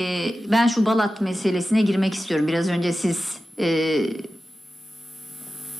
Ee, ben şu Balat meselesine girmek istiyorum. Biraz önce siz e,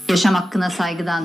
yaşam hakkına saygıdan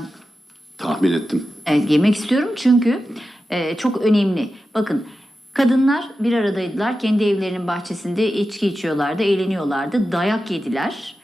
Tahmin ettim. Evet, girmek istiyorum çünkü e, çok önemli. Bakın kadınlar bir aradaydılar. Kendi evlerinin bahçesinde içki içiyorlardı, eğleniyorlardı. Dayak yediler.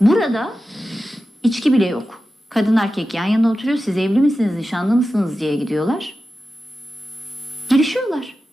Burada içki bile yok. Kadın erkek yan yana oturuyor. Siz evli misiniz, nişanlı mısınız diye gidiyorlar.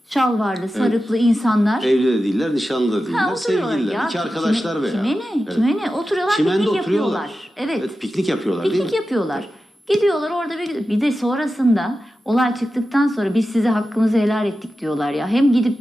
Girişiyorlar. Şalvarlı, sarıklı insanlar. Evli de değiller, nişanlı da değiller, oturuyorlar sevgililer. ya. İki arkadaşlar kime, veya. Kime ne? Evet. Kime ne? Oturuyorlar, Çimende piknik oturuyorlar. yapıyorlar. Evet. piknik yapıyorlar değil Piknik mi? yapıyorlar. Gidiyorlar orada bir, bir de sonrasında olay çıktıktan sonra biz size hakkımızı helal ettik diyorlar ya. Hem gidip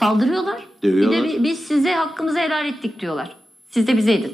saldırıyorlar. Dövüyorlar. Bir de bi- biz size hakkımızı helal ettik diyorlar. Siz de bize edin.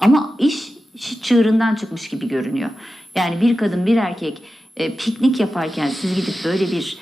Ama iş, iş çığırından çıkmış gibi görünüyor. Yani bir kadın bir erkek e, piknik yaparken siz gidip böyle bir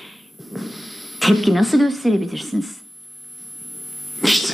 tepki nasıl gösterebilirsiniz? İşte.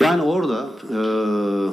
Yani orada eee,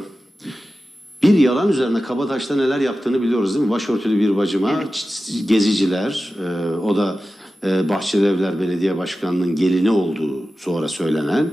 bir yalan üzerine Kabataş'ta neler yaptığını biliyoruz değil mi? Başörtülü bir bacıma ç- geziciler, eee, o da eee Bahçelievler Belediye Başkanı'nın gelini olduğu sonra söylenen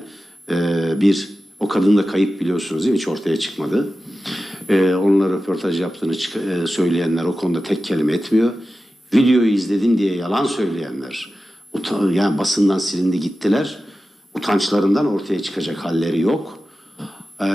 eee, bir o kadın da kayıp biliyorsunuz değil mi? Hiç ortaya çıkmadı. Eee onunla röportaj yaptığını eee, söyleyenler o konuda tek kelime etmiyor. Videoyu izledim diye yalan söyleyenler uta- yani basından silindi gittiler. Utançlarından ortaya çıkacak halleri yok. Ee,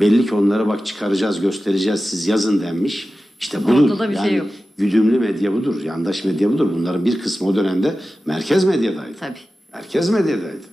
belli ki onlara bak çıkaracağız, göstereceğiz, siz yazın denmiş. İşte budur. Ortada bir şey yani yok. Güdümlü medya budur, yandaş medya budur. Bunların bir kısmı o dönemde merkez medyadaydı. Tabii. Merkez medyadaydı.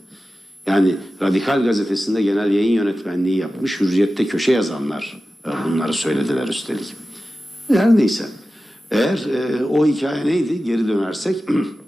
Yani Radikal Gazetesi'nde genel yayın yönetmenliği yapmış, Hürriyet'te köşe yazanlar e, bunları söylediler üstelik. Her neyse. Eğer e, o hikaye neydi? Geri dönersek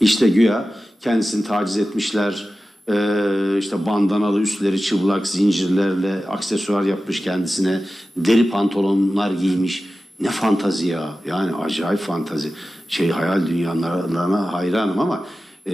işte güya kendisini taciz etmişler. Ee, işte bandanalı üstleri çıplak zincirlerle aksesuar yapmış kendisine. Deri pantolonlar giymiş. Ne fantazi ya. Yani acayip fantazi. Şey hayal dünyalarına hayranım ama e,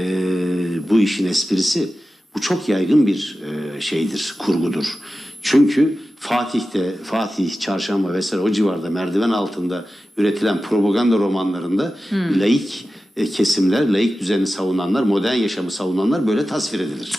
bu işin esprisi bu çok yaygın bir e, şeydir, kurgudur. Çünkü Fatih'te, Fatih, Çarşamba vesaire o civarda merdiven altında üretilen propaganda romanlarında laik e, kesimler, laik düzeni savunanlar, modern yaşamı savunanlar böyle tasvir edilir.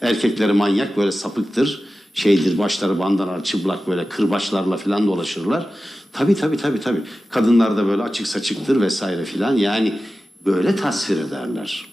Erkekleri manyak, böyle sapıktır, şeydir, başları bandana, çıplak böyle kırbaçlarla falan dolaşırlar. Tabii tabii tabii tabii. Kadınlar da böyle açık saçıktır vesaire filan. Yani böyle tasvir ederler.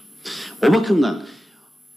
O bakımdan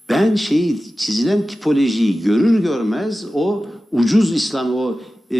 ben şeyi çizilen tipolojiyi görür görmez o ucuz İslam o e,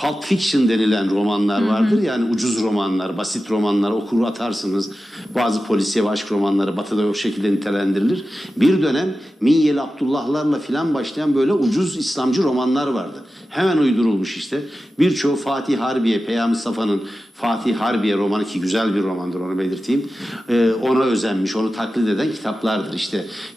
Pulp Fiction denilen romanlar vardır. Yani ucuz romanlar, basit romanlar okur atarsınız. Bazı polisiye ve aşk romanları batıda o şekilde nitelendirilir. Bir dönem Minyeli Abdullahlarla filan başlayan böyle ucuz İslamcı romanlar vardı. Hemen uydurulmuş işte. Birçoğu Fatih Harbiye, Peyami Safa'nın Fatih Harbiye romanı ki güzel bir romandır onu belirteyim. Ee, ona özenmiş, onu taklit eden kitaplardır. İşte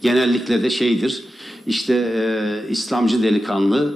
genellikle de şeydir. İşte e, İslamcı delikanlı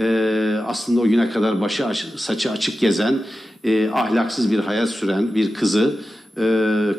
e, aslında o güne kadar başı aç- saçı açık gezen, e, ahlaksız bir hayat süren bir kızı e,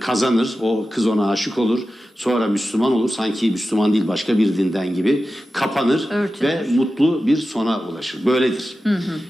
kazanır. O kız ona aşık olur. Sonra Müslüman olur. Sanki Müslüman değil başka bir dinden gibi kapanır Örtülür. ve mutlu bir sona ulaşır. Böyledir.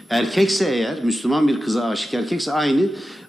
Erkekse eğer Müslüman bir kıza aşık erkekse aynı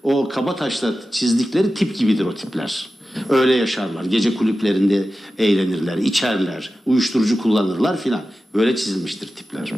o kaba taşla çizdikleri tip gibidir o tipler. Öyle yaşarlar. Gece kulüplerinde eğlenirler, içerler, uyuşturucu kullanırlar filan. Böyle çizilmiştir tipler.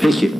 Peki.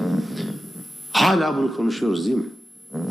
Hala bunu konuşuyoruz değil mi?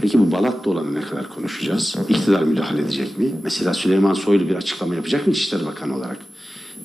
Peki bu Balat'ta olanı ne kadar konuşacağız? İktidar müdahale edecek mi? Mesela Süleyman Soylu bir açıklama yapacak mı İçişleri Bakanı olarak?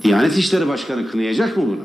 Diyanet İşleri Başkanı kınayacak mı bunu?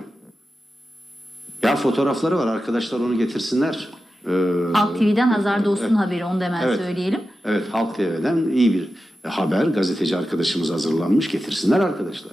Ya fotoğrafları var arkadaşlar onu getirsinler. Ee, Halk TV'den Hazar Dost'un haberi onu da hemen Evet. söyleyelim. Evet Halk TV'den iyi bir haber gazeteci arkadaşımız hazırlanmış getirsinler arkadaşlar.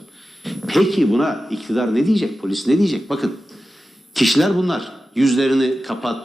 Peki buna iktidar ne diyecek? Polis ne diyecek? Bakın kişiler bunlar. Yüzlerini kapat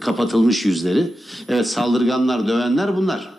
kapatılmış yüzleri. Evet saldırganlar, dövenler bunlar.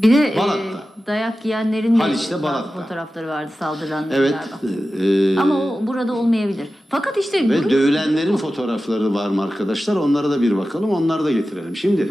Bir de e, Balat'ta. dayak yiyenlerin Haliç'te, Balat'ta. fotoğrafları vardı saldıranların Evet. galiba. e, Ama o burada olmayabilir. Fakat işte Ve durum- dövülenlerin fotoğrafları var mı arkadaşlar? Onlara da bir bakalım. Onları da getirelim. Şimdi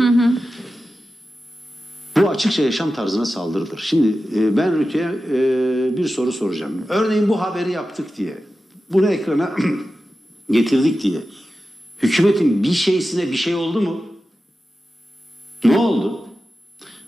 bu açıkça yaşam tarzına saldırıdır. Şimdi e, ben Rütü'ye e, bir soru soracağım. Örneğin bu haberi yaptık diye, bunu ekrana getirdik diye. Hükümetin bir şeysine bir şey oldu mu? Ne oldu?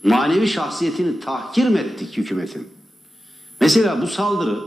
Manevi şahsiyetini tahkir mi ettik hükümetin? Mesela bu saldırı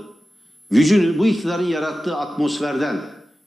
gücünü bu iktidarın yarattığı atmosferden,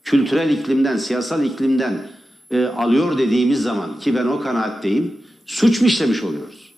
kültürel iklimden, siyasal iklimden e, alıyor dediğimiz zaman ki ben o kanaatteyim suç mu işlemiş oluyoruz?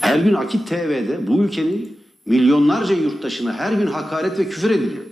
Her gün Akit TV'de bu ülkenin milyonlarca yurttaşına her gün hakaret ve küfür ediliyor.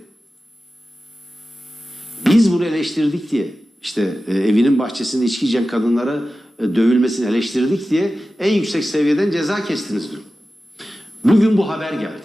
Bunu eleştirdik diye işte e, evinin bahçesinde içki içen kadınlara e, dövülmesini eleştirdik diye en yüksek seviyeden ceza kestiniz dün. Bugün bu haber geldi.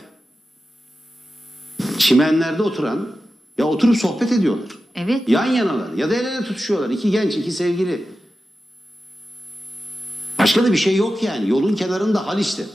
Çimenlerde oturan ya oturup sohbet ediyorlar. Evet. Yan yanalar ya da el ele tutuşuyorlar. İki genç, iki sevgili. Başka da bir şey yok yani. Yolun kenarında hal işte.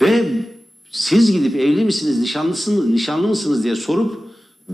Ve siz gidip evli misiniz, nişanlısınız, nişanlı mısınız diye sorup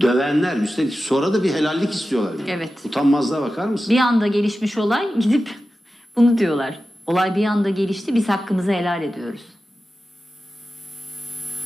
dövenler. Üstelik sonra da bir helallik istiyorlar. yani. Evet. Utanmazlığa bakar mısın? Bir anda gelişmiş olay gidip bunu diyorlar. Olay bir anda gelişti biz hakkımızı helal ediyoruz.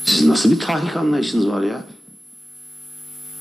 Sizin nasıl bir tahrik anlayışınız var ya?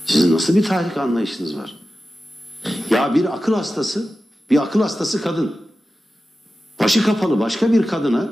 Sizin nasıl bir tahrik anlayışınız var? Ya bir akıl hastası, bir akıl hastası kadın. Başı kapalı başka bir kadına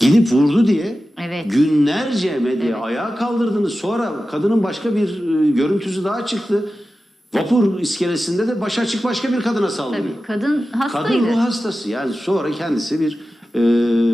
gidip vurdu diye Evet. günlerce medya Evet. ayağa kaldırdınız. Sonra kadının başka bir e, görüntüsü daha çıktı. Vapur iskelesinde de başı açık başka bir kadına saldırıyor. Tabii kadın hastaydı. Kadın ruh hastası. Yani sonra kendisi bir e,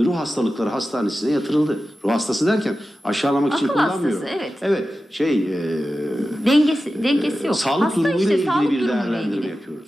ruh hastalıkları hastanesine yatırıldı. Ruh hastası derken aşağılamak için Akıl kullanmıyorum. hastası, evet. Evet. Şey e, Dengesi, dengesi yok. sağlık Hasta durumuyla işte, ilgili sağlık bir değerlendirme ilgili. yapıyoruz.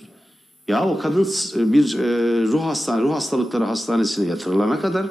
Ya o kadın s- bir e, ruh hastane ruh hastalıkları hastanesine yatırılana kadar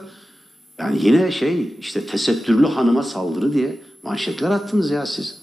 yani yine şey işte tesettürlü hanıma saldırı diye manşetler attınız ya siz.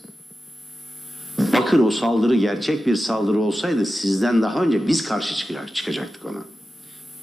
Bakın o saldırı gerçek bir saldırı olsaydı sizden daha önce biz karşı çıkacak, çıkacaktık ona.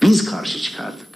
Biz karşı çıkardık.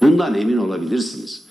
Bundan emin olabilirsiniz.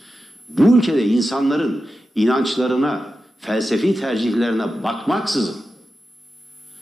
Bu ülkede insanların inançlarına, felsefi tercihlerine bakmaksızın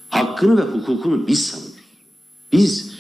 hakkını ve hukukunu biz savunuruz. Biz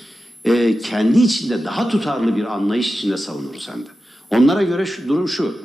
e, kendi içinde daha tutarlı bir anlayış içinde savunuruz hem de. Onlara göre şu, durum şu.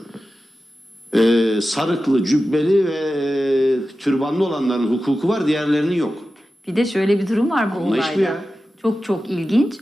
E, sarıklı, cübbeli ve türbanlı olanların hukuku var, diğerlerinin yok. Bir de şöyle bir durum var bu Anlayış olayda. ya. Çok çok ilginç.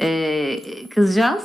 Ee, kızcağız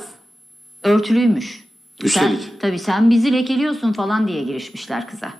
örtülüymüş. Üstelik. Sen, tabii sen bizi lekeliyorsun falan diye girişmişler kıza.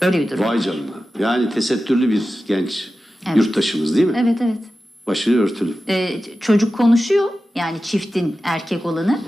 Öyle bir durum. Vay canına. Yani tesettürlü bir genç Evet. yurttaşımız değil mi? Evet evet. Başı örtülü. Ee, çocuk konuşuyor yani çiftin erkek olanı.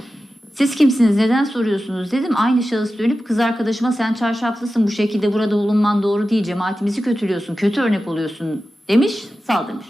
Siz kimsiniz neden soruyorsunuz dedim. Aynı şahıs dönüp kız arkadaşıma sen çarşaflısın bu şekilde burada bulunman doğru değil cemaatimizi kötülüyorsun kötü örnek oluyorsun demiş saldırmış.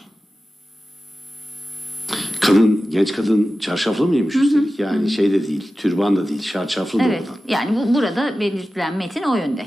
Kadın, genç kadın çarşaflı mıymış üstelik? Yani şey de değil, türban da değil, çarşaflı Evet oradan. yani bu, burada belirtilen metin o yönde.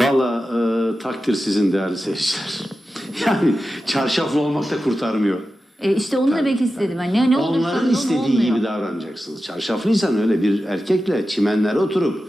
Valla e, takdir sizin değerli seyirciler. Yani çarşaflı olmak da kurtarmıyor. E işte onu da belki istedim. Yani ne, ne olursa Onların olsun istediği olmuyor. gibi davranacaksınız. Çarşaflıysan öyle bir erkekle çimenlere oturup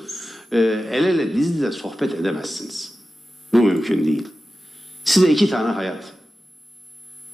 e, el ele diz dize sohbet edemezsiniz. Bu mümkün değil. Size iki tane hayat.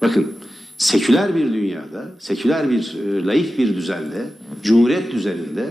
Bakın seküler bir dünyada, seküler bir e, laik bir düzende, cumhuriyet düzeninde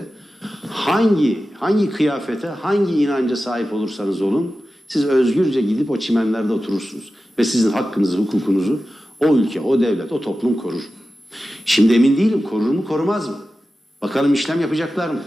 hangi hangi kıyafete, hangi inanca sahip olursanız olun siz özgürce gidip o çimenlerde oturursunuz ve sizin hakkınızı, hukukunuzu o ülke, o devlet, o toplum korur. Şimdi emin değilim korur mu, korumaz mı? Bakalım işlem yapacaklar mı?